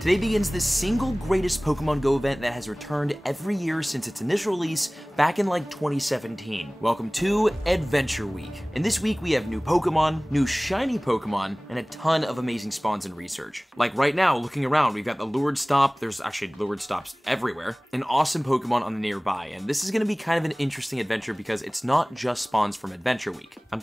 Today begins the single greatest Pokemon Go event that has returned every year since its initial release back in like 2017. Welcome to Adventure Week. And this week we have new Pokemon, new shiny Pokemon, and a ton of amazing spawns and research. Like right now, looking around, we've got the Lured Stop, there's actually Lured Stops everywhere, an awesome Pokemon on the nearby, and this is gonna be kind of an interesting adventure because it's not just spawns from Adventure Week. I'm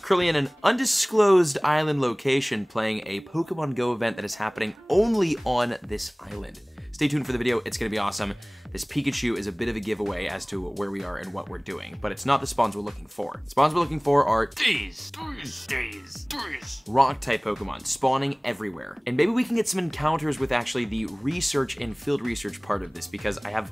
currently in an undisclosed island location playing a Pokemon Go event that is happening only on this island. Stay tuned for the video, it's gonna be awesome. This Pikachu is a bit of a giveaway as to where we are and what we're doing, but it's not the spawns we're looking for. The spawns we're looking for are these, these, these, these. Rock type Pokemon spawning everywhere. And maybe we can get some encounters with actually the research and field research part of this because I have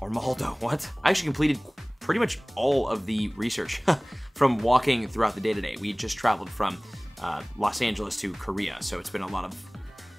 Armaldo, what? I actually completed pretty much all of the research from walking throughout the day today. We just traveled from uh, Los Angeles to Korea, so it's been a lot of,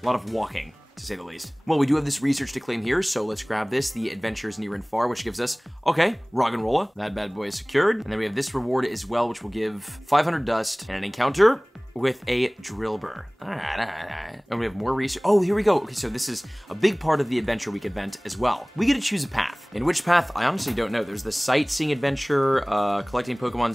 a lot of walking to say the least. Well, we do have this research to claim here, so let's grab this, the Adventures Near and Far, which gives us, okay, Rock and Rolla, That bad boy is secured. And then we have this reward as well, which will give 500 dust and an encounter with a Drilbur. All right, all right, all right. And we have more research. Oh, here we go. Okay, so this is a big part of the Adventure Week event as well. We get to choose a path. In which path, I honestly don't know. There's the sightseeing adventure, uh, collecting Pokemon,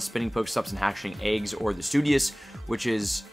spinning Pokestops, and hatching eggs, or the studious, which is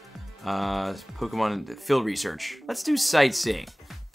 uh, Pokemon field research. Let's do sightseeing.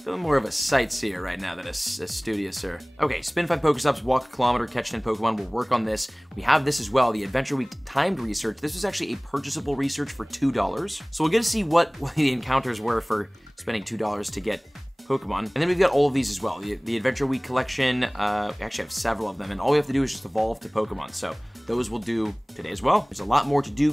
Feeling more of a sightseer right now than a, a studious sir. Okay, spin five Pokestops, walk a kilometer, catch 10 Pokemon. We'll work on this. We have this as well, the Adventure Week timed research. This was actually a purchasable research for $2. So we'll get to see what, what the encounters were for spending $2 to get Pokemon. And then we've got all of these as well. The, the Adventure Week collection, uh, we actually have several of them, and all we have to do is just evolve to Pokemon. So those we'll do today as well. There's a lot more to do,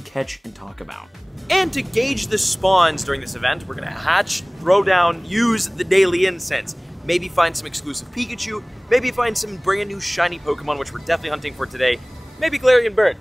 catch, and talk about. And to gauge the spawns during this event, we're gonna hatch, throw down, use the daily incense. Maybe find some exclusive Pikachu, maybe find some brand new shiny Pokemon, which we're definitely hunting for today. Maybe Galarian Bird.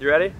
You ready?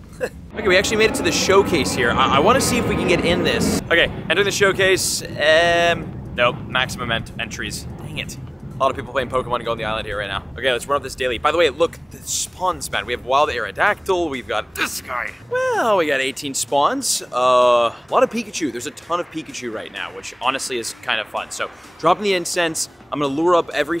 okay, we actually made it to the showcase here. I, I want to see if we can get in this. Okay, entering the showcase. Um, nope, maximum ent entries. Dang it. A lot of people playing Pokemon and Go on the island here right now. Okay, let's run up this daily. By the way, look, the spawns, man. We have Wild Aerodactyl, we've got this guy. Well, we got 18 spawns. Uh, a lot of Pikachu. There's a ton of Pikachu right now, which honestly is kind of fun. So, dropping the incense, I'm gonna lure up every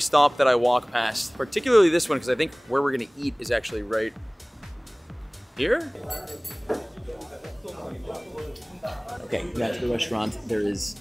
stop that I walk past, particularly this one, because I think where we're gonna eat is actually right here. Okay, we got to the restaurant. There is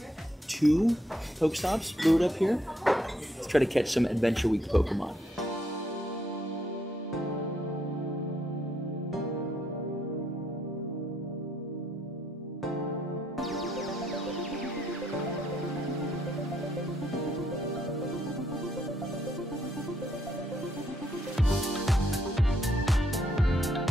two Pokestops lured up here. Try to catch some Adventure Week Pokemon.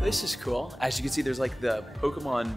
This is cool. As you can see, there's like the Pokemon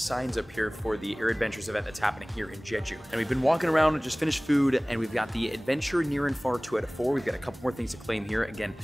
signs up here for the Air Adventures event that's happening here in Jeju. And we've been walking around and just finished food, and we've got the Adventure Near and Far 2 out of 4. We've got a couple more things to claim here. Again,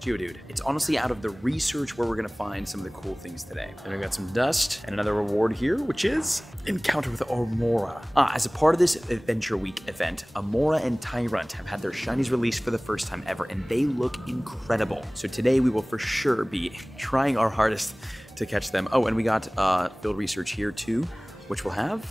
Geodude. It's honestly out of the research where we're gonna find some of the cool things today. And we've got some dust and another reward here, which is Encounter with Amaura. Ah, as a part of this Adventure Week event, Amaura and Tyrunt have had their shinies released for the first time ever, and they look incredible. So today we will for sure be trying our hardest to catch them. Oh, and we got uh, field research here too, which we'll have.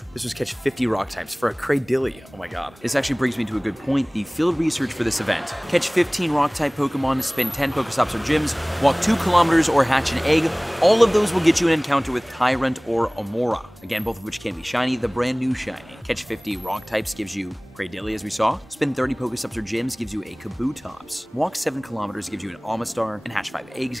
This was catch 50 rock types for a Cradily. Oh my god. This actually brings me to a good point. The field research for this event. Catch 15 rock type Pokemon, spend 10 Pokestops or gyms, walk 2 kilometers or hatch an egg. All of those will get you an encounter with Tyrunt or Amaura. Again, both of which can be shiny, the brand new shiny. Catch 50 rock types gives you Cradily, as we saw. Spend 30 Pokestops or gyms gives you a Kabutops. Walk 7 kilometers gives you an Omastar. And hatch 5 eggs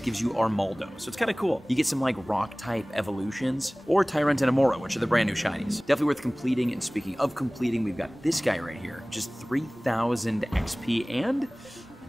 gives you Armaldo. So it's kind of cool. You get some like rock type evolutions, or Tyrunt and Amaura, which are the brand new shinies. Definitely worth completing. And speaking of completing, we've got this guy right here. Just 3,000 XP and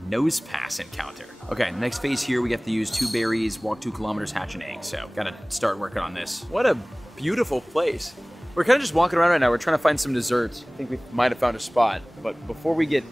Nosepass encounter. Okay, next phase here, we have to use two berries, walk two kilometers, hatch an egg. So gotta start working on this. What a beautiful place. We're kind of just walking around right now. We're trying to find some desserts. I think we might have found a spot. But before we get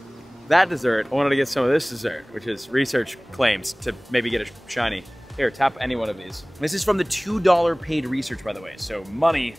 that dessert, I wanted to get some of this dessert, which is research claims to maybe get a shiny. Here, tap any one of these. This is from the $2 paid research, by the way. So money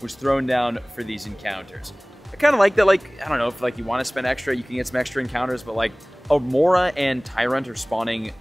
was thrown down for these encounters. I kind of like that, like, I don't know, if like you want to spend extra, you can get some extra encounters, but like Amaura and Tyrunt are spawning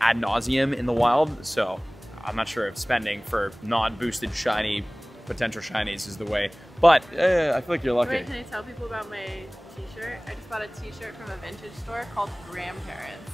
ad nauseum in the wild, so I'm not sure if spending for non-boosted shiny potential shinies is the way. But uh, I feel like you're lucky. Wait, can I tell people about my t-shirt? I just bought a t-shirt from a vintage store called Grandparents.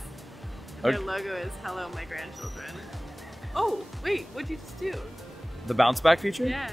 Their Okay. logo is Hello My Grandchildren. Oh, wait, what'd you just do? The bounce back feature? Yeah.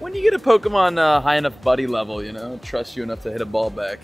When you get a Pokemon uh, high enough buddy level, you know, trust you enough to hit a ball back.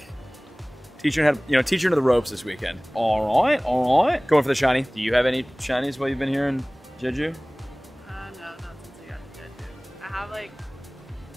Teacher had, you know, teacher into the ropes this weekend. All right, all right. Going for the shiny. Do you have any shinies while you've been here in Jeju? Uh, no, not since I got to Jeju. I have like,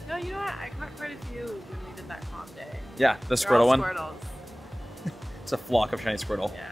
no, you know what? I caught quite a few when we did that comp day. Yeah, the They're Squirtle one. Squirtles. It's a flock of shiny Squirtle. Yeah.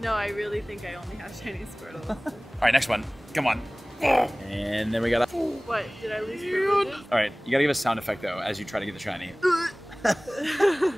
No, I really think I only have shiny Squirtles. All right, next one. Come on. And then we got a. what? Did I lose privileges? All right, you gotta give a sound effect though as you try to get the shiny.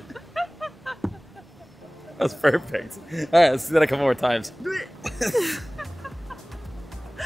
That's perfect. All right, let's do that a couple more times.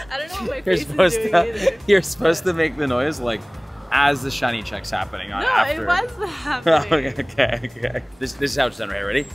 I don't know what my You're face is supposed doing to. either. You're supposed to make the noise like as the shiny check's happening. not No, after. it was happening. okay, okay, okay. This this is how it's done. Right, ready?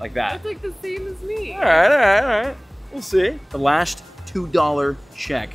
Like that. That's like the same as me. All right, all right, all right. We'll see. The last two dollar check.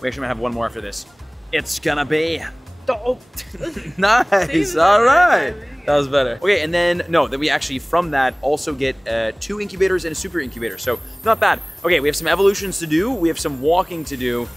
We actually might have one more after this. It's gonna be. Oh, nice. All right. That was better. Okay, and then no, then we actually from that also get uh, two incubators and a super incubator. So not bad. Okay, we have some evolutions to do. We have some walking to do.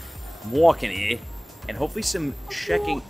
Walking here, and hopefully some checking.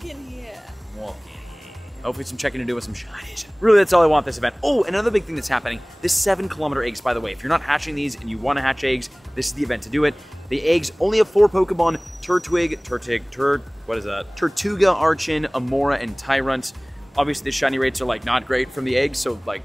Hopefully some checking to do with some shinies. Really, that's all I want this event. Oh, another big thing that's happening. This seven kilometer eggs, by the way. If you're not hatching these and you want to hatch eggs, this is the event to do it. The eggs only have four Pokemon, Turtwig, Turtig, Tur, what is that? Tortuga, Archen, Amaura, and Tyrunt. Obviously the shiny rates are like not great from the eggs, so like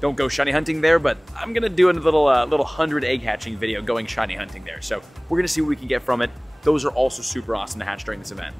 don't go shiny hunting there, but I'm gonna do a little uh, little hundred egg hatching video going shiny hunting there. So we're gonna see what we can get from it. Those are also super awesome to hatch during this event.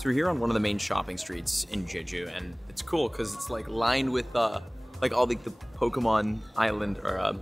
So we're here on one of the main shopping streets in Jeju, and it's cool because it's like lined with uh, like all like the Pokemon Island or uh,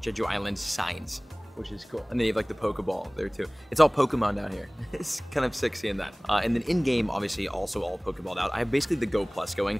Jeju Island signs, which is cool. And then you have like the Pokeball there too. It's all Pokemon down here. it's kind of sick seeing that. Uh, and then in game, obviously, also all Pokeballed out. I have basically the Go Plus going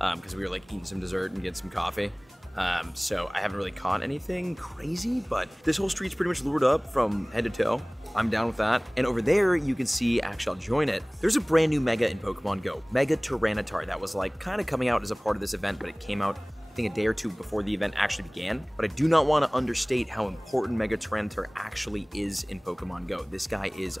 because we were like eating some dessert and getting some coffee. Um, so I haven't really caught anything crazy, but this whole street's pretty much lured up from head to toe. I'm down with that. And over there, you can see, actually, I'll join it. There's a brand new Mega in Pokemon Go, Mega Tyranitar, that was like kind of coming out as a part of this event, but it came out I think a day or two before the event actually began, but I do not want to understate how important Mega Tyranitar actually is in Pokemon Go. This guy is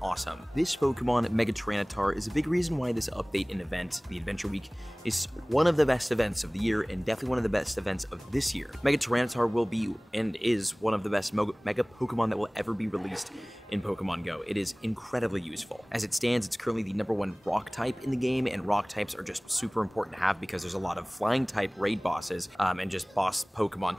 awesome. This Pokemon, Mega Tyranitar, is a big reason why this update and event, the Adventure Week, is one of the best events of the year and definitely one of the best events of this year. Mega Tyranitar will be and is one of the best Mega Pokemon that will ever be released in Pokemon Go. It is incredibly useful. As it stands, it's currently the number one rock type in the game, and rock types are just super important to have because there's a lot of flying type raid bosses um, and just boss Pokemon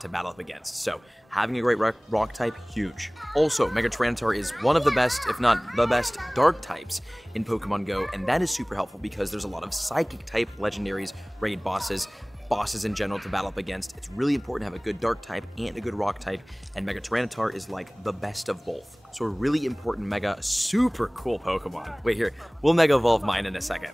to battle up against. So having a great rock, rock type, huge. Also, Mega Tyranitar is one of the best, if not the best, dark types in Pokemon Go, and that is super helpful because there's a lot of psychic type legendaries, raid bosses, bosses in general to battle up against. It's really important to have a good dark type and a good rock type, and Mega Tyranitar is like the best of both. So a really important mega, super cool Pokemon. Wait here, we'll Mega Evolve mine in a second.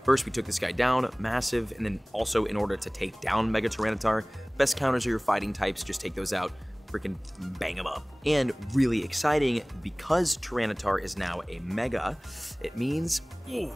First we took this guy down, massive, and then also in order to take down Mega Tyranitar, best counters are your fighting types, just take those out freaking bang them up. And really exciting, because Tyranitar is now a Mega, it means ooh,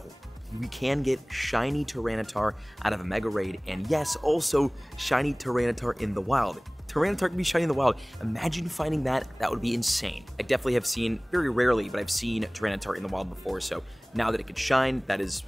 we can get Shiny Tyranitar out of a Mega Raid, and yes, also Shiny Tyranitar in the wild. Tyranitar can be shiny in the wild. Imagine finding that, that would be insane. I definitely have seen, very rarely, but I've seen Tyranitar in the wild before, so now that it could shine, that is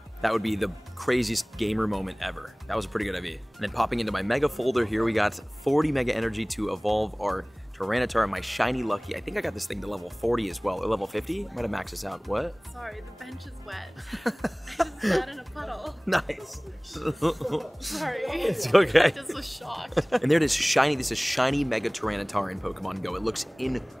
that would be the craziest gamer moment ever. That was a pretty good idea. And then popping into my mega folder here, we got 40 mega energy to evolve our Tyranitar and my shiny lucky. I think I got this thing to level 40 as well, or level 50. I Might have maxed this out. What? Sorry, the bench is wet. I just sat in a puddle. Nice. Sorry. It's okay. I just was shocked. and there it is, shiny. This is shiny Mega Tyranitar in Pokemon Go. It looks incredible.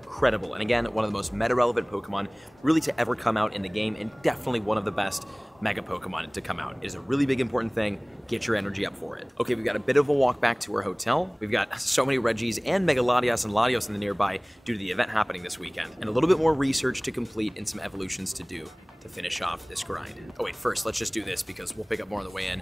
Incredible. And again, one of the most meta-relevant Pokemon really to ever come out in the game, and definitely one of the best Mega Pokemon to come out. It is a really big important thing. Get your energy up for it. Okay, we've got a bit of a walk back to our hotel. We've got so many Regis and Mega Latias and Latios in the nearby due to the event happening this weekend, and a little bit more research to complete and some evolutions to do to finish off this grind. Oh wait, first let's just do this because we'll pick up more on the way in.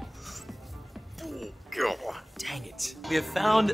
Dang it. We have found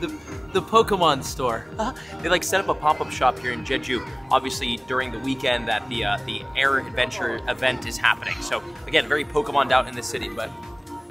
the the Pokemon store. they like set up a pop-up shop here in Jeju. Obviously during the weekend that the uh, the Air Adventure event is happening. So again, very Pokemoned out in the city, but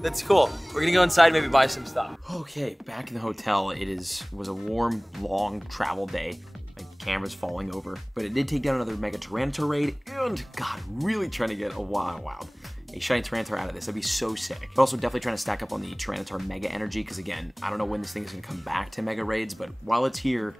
that's cool. We're gonna go inside, and maybe buy some stuff. Okay, back in the hotel. It is was a warm, long travel day. My camera's falling over, but it did take down another Mega Tyranitar raid, and God, really trying to get a Wild Wild a shiny Tyranitar out of this. That'd be so sick. But also definitely trying to stack up on the Tyranitar Mega Energy, because again, I don't know when this thing is going to come back to Mega Raids, but while it's here,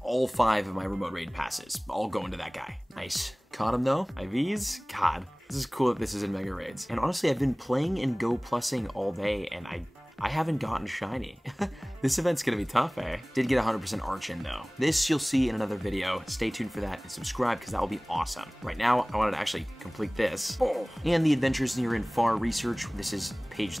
all five of my remote raid passes all go into that guy. Nice. Caught him though. IVs? God. This is cool that this is in Mega Raids. And honestly, I've been playing and Go Plusing all day, and I I haven't gotten shiny. this event's gonna be tough, eh? Did get 100% Archen though. This you'll see in another video. Stay tuned for that and subscribe because that will be awesome. Right now, I wanted to actually complete this. Oh. And the Adventures Near and Far research. This is page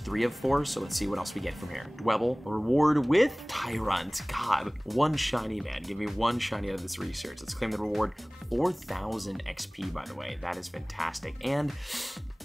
three of four, so let's see what else we get from here. Dwebble, reward with Tyrunt. God, one shiny man. Give me one shiny out of this research. Let's claim the reward. 4,000 XP, by the way. That is fantastic. And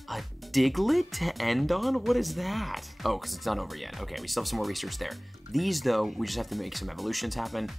a Diglett to end on? What is that? Oh, because it's not over yet. Okay, we still have some more research there. These, though, we just have to make some evolutions happen,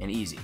and easy.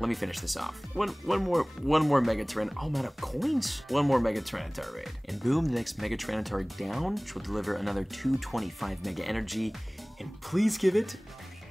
Let me finish this off. One, one more, one more Mega Tyran. Oh, I'm out of coins. One more Mega Tyranitar raid, and boom, the next Mega Tyranitar down, which will deliver another 225 Mega Energy. And please give it.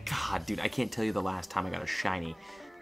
God, dude, I can't tell you the last time I got a shiny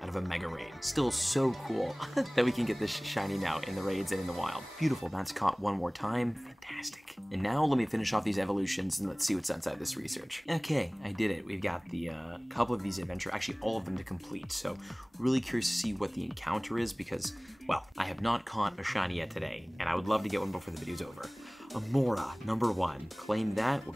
out of a Mega Raid. Still so cool that we can get this shiny now in the raids and in the wild. Beautiful, that's caught one more time. Fantastic. And now let me finish off these evolutions and let's see what's inside this research. Okay, I did it. We've got the uh, couple of these adventure, actually all of them to complete. So really curious to see what the encounter is because, well, I have not caught a shiny yet today and I would love to get one before the video's over. Amaura, number one. Claim that, we'll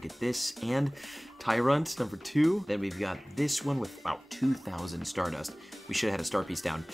get this, and Tyrunt, number two. Then we've got this one with about 2,000 Stardust. We should have had a star piece down.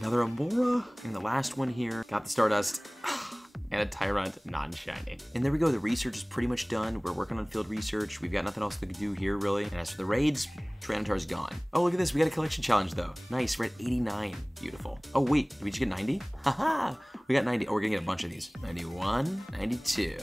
Another Amaura, and the last one here, got the Stardust. and a Tyrunt non-shiny. And there we go, the research is pretty much done. We're working on field research. We've got nothing else to do here, really. And as for the raids, Tyranitar's gone. Oh, look at this, we got a collection challenge, though. Nice, we're at 89. Beautiful. Oh, wait, did we just get 90? Haha, we got 90. Oh, we're gonna get a bunch of these. 91, 92.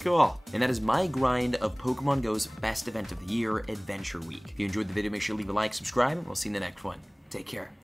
Cool. And that is my grind of Pokemon Go's best event of the year, Adventure Week. If you enjoyed the video, make sure to leave a like, subscribe, and we'll see you in the next one. Take care.